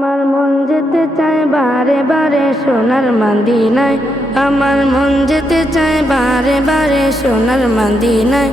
আমার মন যেতে চায় বারে বারে সোনার মান্দিনায়। আমার মন যেতে চায় বারে বারে সোনার মান্দিনায়।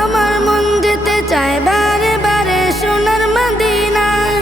আমার মন যেতে চায় বারে বারে সোনার মান্দিনায়।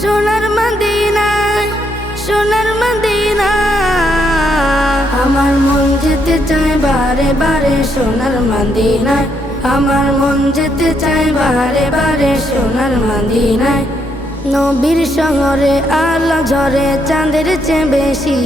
সোনার মান্দিনায় সোনার মান্দিনায়। আমার মন যেতে চায় বারে বারে সোনার মান্দিনায়। আমার মন যেতে চায় বারে বারে সোনার মান্দিনায়। নবীর শহরে আলো ঝরে, চাঁদের চেয়ে বেশি,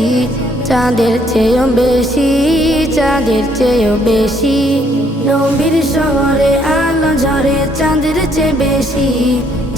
চাঁদের চেয়েও বেশি, চাঁদের চেয়েও বেশি। নবীর শহরে আলো ঝরে, চাঁদের চেয়ে বেশি,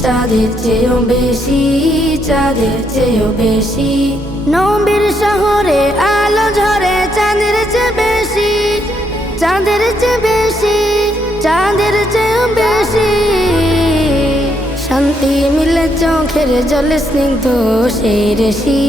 চাঁদের চেয়েও বেশি, চাঁদের চেয়েও বেশি। নবীর শহরে আলো ঝরে, চাঁদের চেয়ে বেশি, চাঁদের চেয়ে বেশি, চাঁদের চেয়েও বেশি শান্তি মিলে চোখের জলে স্নিগ্ধ সেই রেশি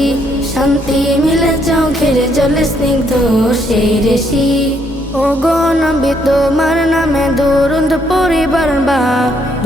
শান্তি মিলে চোখের জলে স্নিগ্ধ সেই রেশি ও গো নবী, তোমার নামে দুরুন্দ পরিবার বা,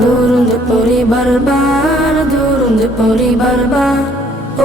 দুরুন্দ পরিবার বার দুরুন্দ পরিবার বা।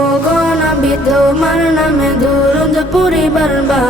ও গো নবী, তোমার নামে দুরুন্দ পরিবার বা,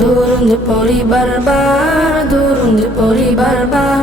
দুরুন্দ পরিবার বার দুরুন্দ পরিবার বার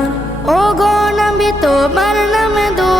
ও গো নবী, তোমার নামে দুরুন্দ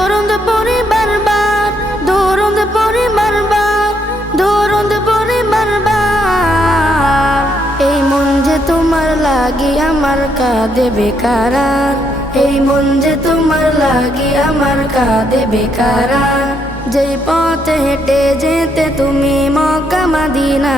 লাগি আমার কাঁদে বেকারার। এই মন যে তোমার লাগি আমার কাঁদে বেকারার। যেই পথে হেঁটে যেতে তুমি মক্কা মাদিনা।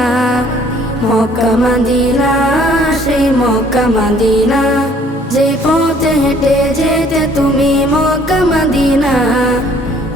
মক্কা মাদিনা, সেই মক্কা মাদিনা। যে পথে হেঁটে যেতে তুমি মক্কা মাদিনা।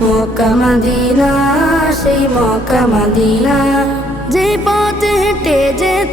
মক্কা মাদিনা, সেই মক্কা মাদিনা। যে পথে হেঁটে যেতে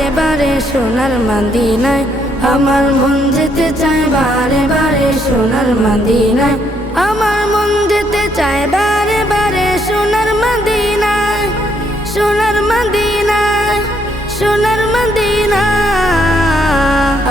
বারে বারে সোনার মাদিনায়। আমার মন যেতে চায় বারে বারে সোনার মাদিনায়। আমার মন যেতে চায় বারে বারে সোনার মাদিনায়। সোনার মাদিনায় সোনার মাদিনায়।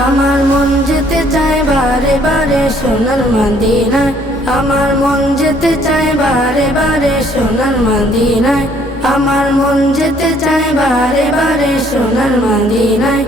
আমার মন যেতে চায় বারে বারে সোনার মাদিনায়। আমার মন যেতে চায় বারে বারে সোনার মাদিনায়। আমার মন যেতে চায় বারে বারে সোনার মাদিনায়।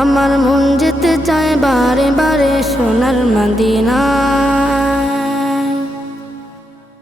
আমার মন যেতে চায় বারে বারে সোনার মাদিনায়।